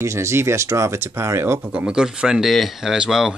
using a ZVS driver to power it up. I've got my good friend here as well.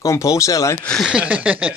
Go on, Paul, say hello.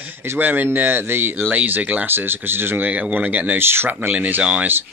He's wearing uh, the laser glasses because he doesn't want to get no shrapnel in his eyes.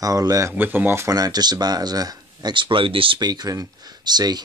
I'll uh, whip them off when I just about as a explode this speaker and see.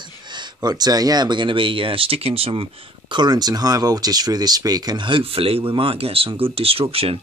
but uh, yeah, we're going to be uh, sticking some current and high voltage through this speaker and hopefully we might get some good destruction.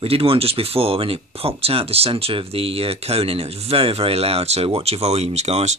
We did one just before and it popped out the centre of the uh, cone and it was very very loud so watch your volumes guys.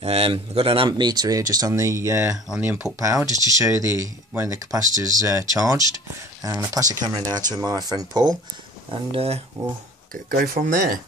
Um, I've got an amp meter here just on the uh, on the input power just to show you the when the capacitor's uh, charged. And I'm going to pass the camera now to my friend Paul and uh, we'll go from there.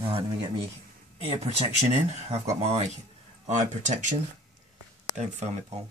Right, let me get me ear protection in. I've got my eye protection. Don't film me, Paul.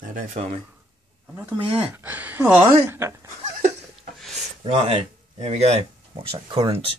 no, don't film me. I'm not on my hair. Right. right then, here we go. Watch that current.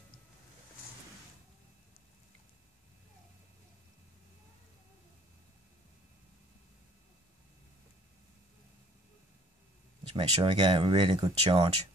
Just make sure I get a really good charge.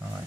Right.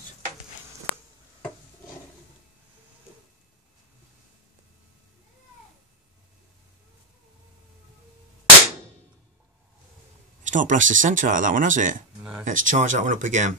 It's not blasted the centre out of that one, has it? No. Let's charge that one up again.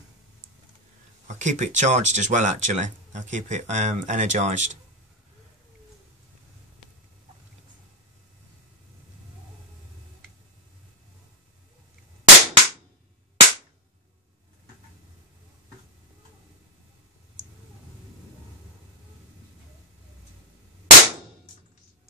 I'll keep it charged as well, actually. I'll keep it um, energised.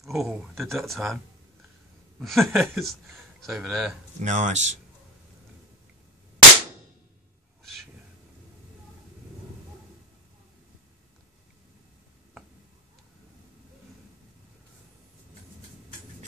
Oh, did that time. it's, over there. Nice. Shit.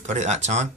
Got it that time.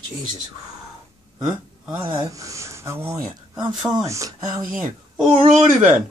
Jesus. Huh? Hello. How are you? I'm fine. How are you? Alrighty then.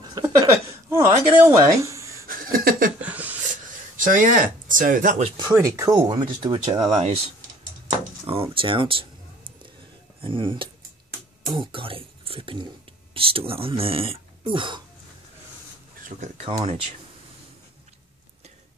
Alright, get it away. so yeah, so that was pretty cool. Let me just double check that that is arced out. And oh god it flipping stuck that on there. Ooh. Just look at the carnage.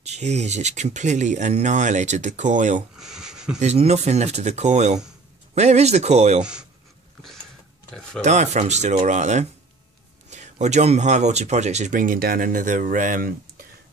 Jeez, it's completely annihilated the coil. There's nothing left of the coil. Where is the coil? It. Diaphragm's still alright though. Well, John High Voltage Projects is bringing down another um,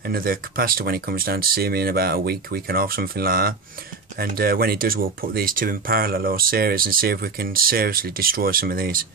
another capacitor when he comes down to see me in about a week, week and a half, something like that. And uh, when he does, we'll put these two in parallel or series and see if we can seriously destroy some of these.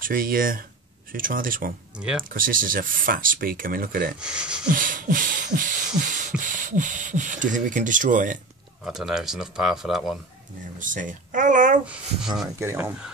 Should we, uh, should we try this one? Yeah. Because this is a fat speaker. I mean, look at it. Do you think we can destroy it? I don't know, it's enough power for that one. Yeah, we'll see. Hello. Alright, get it on.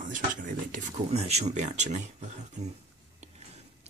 Oh, this one's going to be a bit difficult. No, it shouldn't be actually. But I can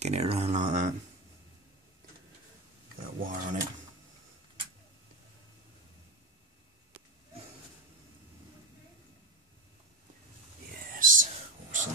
get it around like that. That wire on it. Yes, awesome.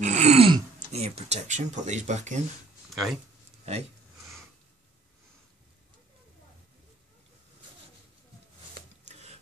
Ear protection. Put these back in. Hey? Hey.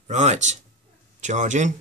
Right, charging.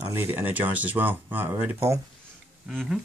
I'll leave it energised as well. Right, we ready, Paul? Mm-hmm.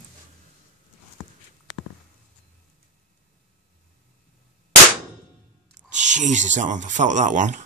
Jesus, that one! I felt that one.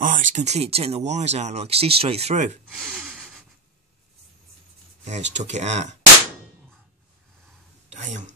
Oh, it's completely taking the wires out. Look, I can see straight through. Yeah, it's took it out. Damn.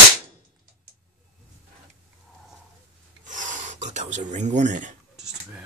God, that was a ring, wasn't it? Just a bit.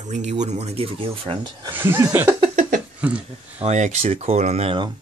A ring you wouldn't want to give a girlfriend. oh yeah, you can see the coil on there, look.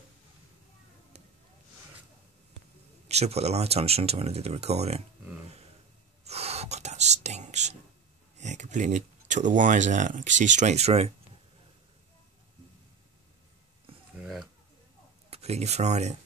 Should have put the light on, shouldn't I, when I did the recording? Hmm. God, that stinks. Yeah, completely took the wires out. I can see straight through. Yeah. Completely fried it.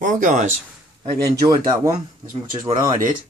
Well, guys, hope you enjoyed that one as much as what I did.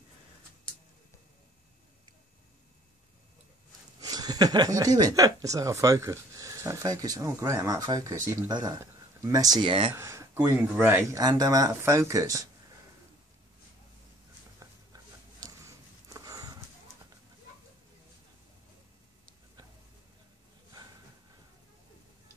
What are you doing? It's out of focus. It's out of focus? Oh, great, I'm out of focus. Even better. Messy air. going grey and I'm out of focus.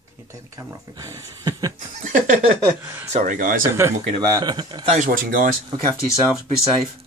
Can you take the camera off me, please? Sorry, guys, I'm mucking about. Thanks for watching, guys. Look after yourselves. Be safe.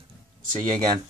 See you again.